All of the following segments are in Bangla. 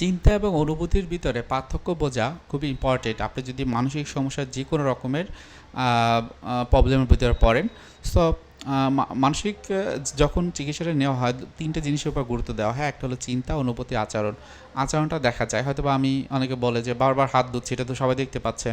চিন্তা এবং অনুভূতির ভিতরে পার্থক্য বোঝা খুবই ইম্পর্টেন্ট আপনি যদি মানসিক সমস্যার যে কোনো রকমের প্রবলেমের ভিতরে পড়েন সো মানসিক যখন চিকিৎসাটা নেওয়া হয়, তিনটে জিনিসের উপর গুরুত্ব দেওয়া হয়। একটা হলো চিন্তা, অনুভূতি, আচরণ। আচরণটা দেখা যায়। হয়তো বা আমি অনেকে বলে যে, বারবার হাত ধুচ্ছি এটা তো সবাই দেখতে পাচ্ছে।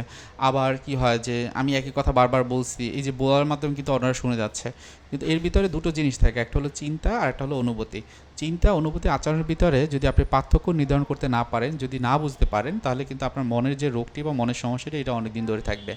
আবার কি হয় যে, আমি একই কথা বারবার বলছি, এই যে বলার মাধ্যমে কিন্তু অন্যরা শুনে যাচ্ছে। কিন্তু এর ভিতরে দুটো জিনিস থাকে, একটা হলো চিন্তা আর একটা হলো অনুভূতি। চিন্তা, অনুভূতি আচরণের ভিতরে যদি আপনি পার্থক্য নির্ধারণ করতে না পারেন, যদি না বুঝতে পারেন, তাহলে কিন্তু আপনার মনের যে রোগটি বা মনের সমস্যাটি এটা অনেক দিন ধরে থাকবে।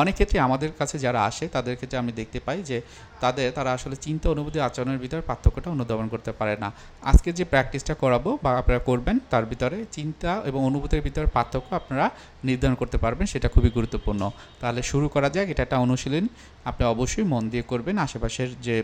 অনেক ক্ষেত্রে আমাদের কাছে যারা আসে, তাদের ক্ষেত্রে আমি দেখতে পাই যে তাদের, তারা আসলে চিন্তা, অনুভূতি আচরণের ভিতরে পার্থক্যটা অনুধাবন করতে পারে না। আজকে যে প্র্যাকটিসটা করাবো বা আপনারা করবেন, তার ভিতরে চিন্তা এবং অনুভূতির ভিতরে পার্থক্য আপনারা নির্ধারণ করতে পারবেন, সেটা খুবই গুরুত্বপূর্ণ। তাহলে শুরু করা যাক, এটা একটা অনুশীলন। আপনি অবশ্যই মন দিয়ে করবেন। আশেপাশের যে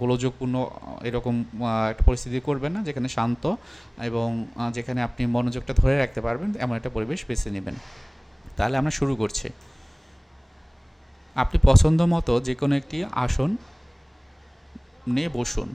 গোলযোগপূর্ণ, এরকম একটা পরিস্থিতি করবেন না, যেখানে শান্ত এবং যেখানে আপনি মনোযোগটা ধরে রাখতে পারবেন, এমন একটা পরিবেশ বেছে নেবেন। তাহলে আমরা শুরু করছি। আপনি পছন্দ মতো যে কোনো একটি আসন নিয়ে বসুন।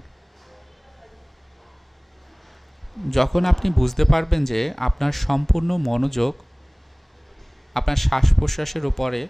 যখন আপনি বুঝতে পারবেন যে আপনার সম্পূর্ণ মনোযোগ আপনার শ্বাস প্রশ্বাসের উপরে,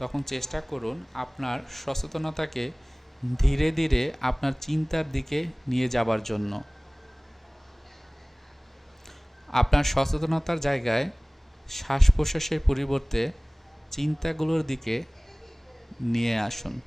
তখন চেষ্টা করুন আপনার সচেতনতাকে ধীরে ধীরে আপনার চিন্তার দিকে নিয়ে যাবার জন্য। আপনার সচেতনতার জায়গায় শ্বাস প্রশ্বাসের পরিবর্তে চিন্তাগুলোর দিকে নিয়ে আসুন।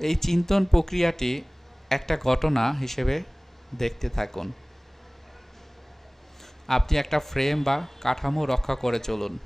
এই চিন্তন প্রক্রিয়াটি একটা ঘটনা হিসেবে দেখতে থাকুন। আপনি একটা ফ্রেম বা কাঠামো রক্ষা করে চলুন,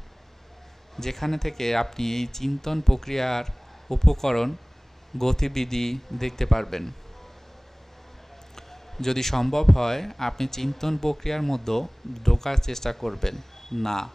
যেখানে থেকে আপনি এই চিন্তন প্রক্রিয়ার উপকরণ গতিবিধি দেখতে পারবেন। যদি সম্ভব হয়, আপনি চিন্তন প্রক্রিয়ার মধ্যে ঢোকার চেষ্টা করবেন। না।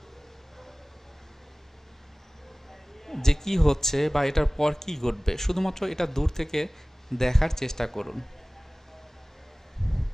যে কি হচ্ছে বা এটার পর কি ঘটবে, শুধুমাত্র এটা দূর থেকে দেখার চেষ্টা করুন।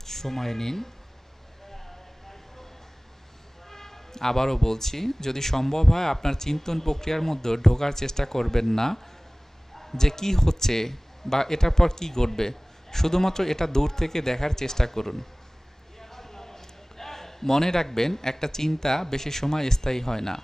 সময় নিন। আবারও বলছি, যদি সম্ভব হয়, আপনার চিন্তন প্রক্রিয়ার মধ্যে ঢোকার চেষ্টা করবেন না যে কি হচ্ছে বা এটার পর কি ঘটবে, শুধুমাত্র এটা দূর থেকে দেখার চেষ্টা করুন। মনে রাখবেন, একটা চিন্তা বেশি সময় স্থায়ী হয় না।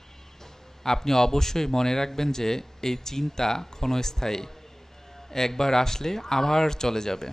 আপনি অবশ্যই মনে রাখবেন যে এই চিন্তা ক্ষণস্থায়ী। একবার আসলে আবার চলে যাবে।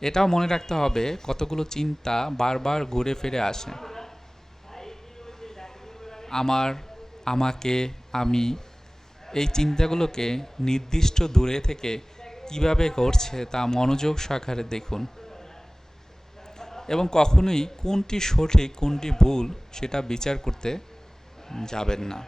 এটাও মনে রাখতে হবে, কতগুলো চিন্তা বারবার ঘুরে ফিরে আসে। আমার, আমাকে, আমি এই চিন্তাগুলোকে নির্দিষ্ট দূরে থেকে কীভাবে করছে তা মনোযোগ সহকারে দেখুন। এবং কখনোই কোনটি সঠিক, কোনটি ভুল সেটা বিচার করতে যাবেন না।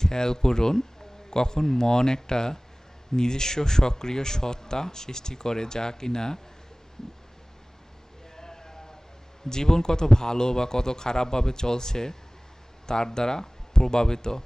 খেয়াল করুন, কখন মন একটা নিজস্ব সক্রিয় সত্তা সৃষ্টি করে যা কিনা জীবন কত ভালো বা কত খারাপভাবে চলছে তার দ্বারা প্রভাবিত।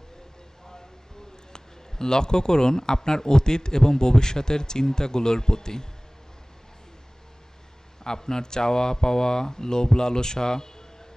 লক্ষ্য করুন আপনার অতীত এবং ভবিষ্যতের চিন্তাগুলোর প্রতি। আপনার চাওয়া পাওয়া, লোভ লালসা,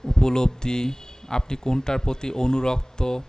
উপলব্ধি, আপনি কোনটার প্রতি অনুরক্ত,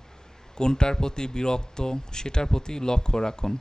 কোনটার প্রতি বিরক্ত, সেটার প্রতি লক্ষ্য রাখুন।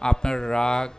আপনার রাগ,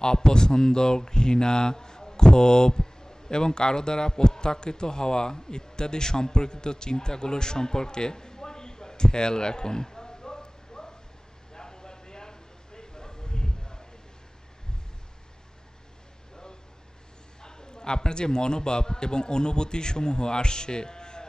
অপছন্দ, ঘৃণা, ক্ষোভ এবং কারও দ্বারা প্রত্যাখ্যিত হওয়া ইত্যাদি সম্পর্কিত চিন্তাগুলোর সম্পর্কে খেয়াল রাখুন। আপনার যে মনোভাব এবং অনুভূতি সমূহ আসছে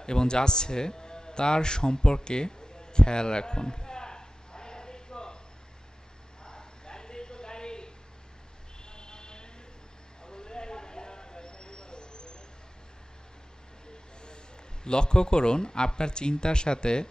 এবং যাচ্ছে, তার সম্পর্কে খেয়াল রাখুন। লক্ষ্য করুন, আপনার চিন্তার সাথে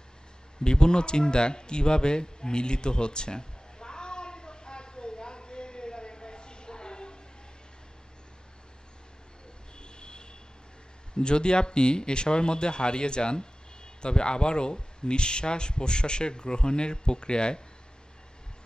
বিভিন্ন চিন্তা কীভাবে মিলিত হচ্ছে? যদি আপনি এসবের মধ্যে হারিয়ে যান, তবে আবারও নিঃশ্বাস প্রশ্বাসের গ্রহণের প্রক্রিয়ায়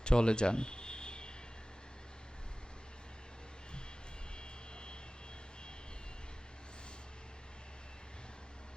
চলে যান।